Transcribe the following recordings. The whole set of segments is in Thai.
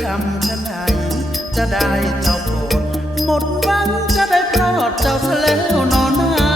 ทำฉันไหนจะได้เจ้าโปรดหมดวังจะได้พลอดเจ้าซะแล้วนอนนา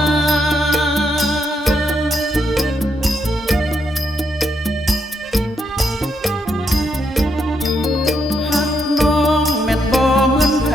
หักน้องแม่นบ่เหมือนไผ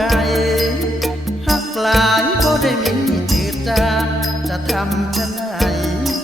หักหลายบ่ได้มีจืดจางจะทำฉันไหน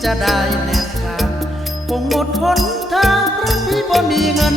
จะได้แนบทางคงหมดหนทางเพราะพี่บ่มีเงิน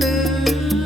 เดือน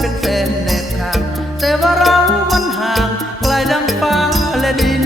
เป็นแฟนแนบทางแต่ว่าเรามันห่างไกลดังฟ้าและดิน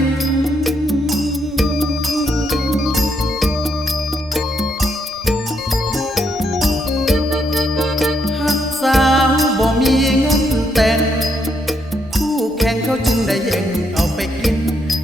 หักสาวบ่มีเงินแต่ง คู่แข่งเขาจึงได้แย่งเอาไปกิน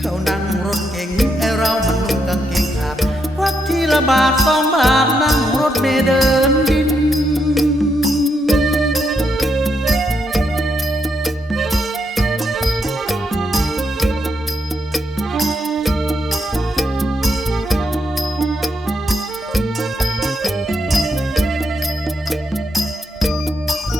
เขานั่งรถเก่งไอเรามันนุ่งกางเกงขาดควักทีละบาทสองบาทนั่งรถเมเดิน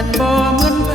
ม่นบ่เหมือนไผ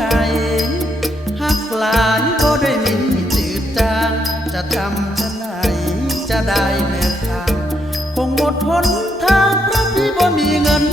หักหลายบ่ได้มีจืดจางจะทำจะไหนจะได้แม่ทางคงหมดหนทางเพราะพี่บ่มีเงิน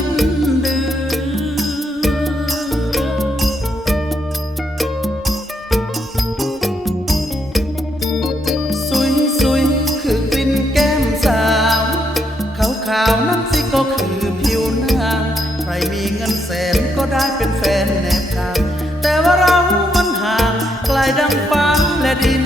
นแสนก็ได้เป็นแฟนแนบทางแต่ว่าเรามันห่างไกลดังฟ้าและดิน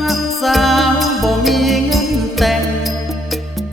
หักสาวบ่มีเงินแต่ง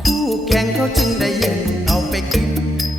คู่แข่งเขาจึงได้แย่งเอาไปกิน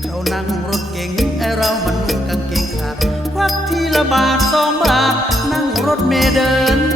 เขานั่งรถเก๋งไอเรามันนุ่งกางเกงขาดควักทีละบาทสองบาทนั่งรถเมล์เดิน